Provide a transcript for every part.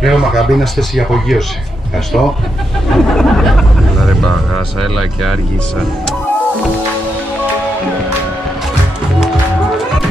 Πλέον καμπίνα θέση για απογείωση. Ευχαριστώ. Έλα ρε παγάσα, έλα και άργησα.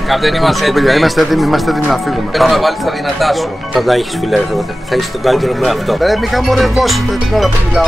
Καπτέν, είμαστε Παιδιά, έτοιμοι. είμαστε έτοιμοι, είμαστε έτοιμοι να φύγουμε. Θέλω να βάλεις τα δυνατά σου. Θα τα έχεις φίλε, θα- θα είσαι το καλύτερο με αυτό. Ρε, μη χαμορευόσετε την ώρα που μιλάω.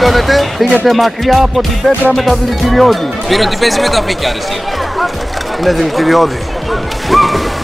Έλα, παιδιά, τελειώνετε. Φύγετε μακριά από την πέτρα με τα δηλητηριώδη. Πήρε ότι παίζει με τα φύκια, ρε εσύ. Είναι δηλητηριώδη.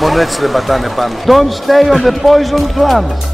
Μόνο έτσι δεν πατάνε πάνω. Don't stay on the poison plants.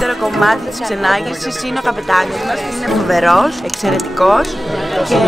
Καλύτερο κομμάτι της ξενάγησης είναι ο καπετάνιος μας. Είναι φοβερός, εξαιρετικός και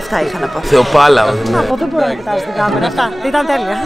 αυτά είχα να πω. Θεοπάλαο. Από δεν μπορώ να κοιτάζω την κάμερα. Αυτά. Ήταν τέλεια.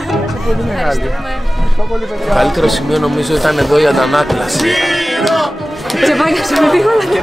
Το καλύτερο σημείο νομίζω ήταν εδώ η αντανάκλαση.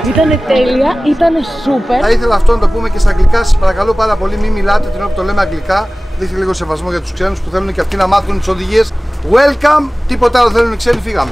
Ήταν τέλεια, ήταν σούπερ. Θα ήθελα αυτό να το πούμε και στα αγγλικά. Σας παρακαλώ πάρα πολύ, μην μιλάτε την ώρα που το λέμε αγγλικά. Δείχνει λίγο σεβασμό για τους ξένους που θέλουν και αυτοί να μάθουν τις οδηγίες. Welcome, τίποτα άλλο θέλουν οι ξένοι, φύγαμε.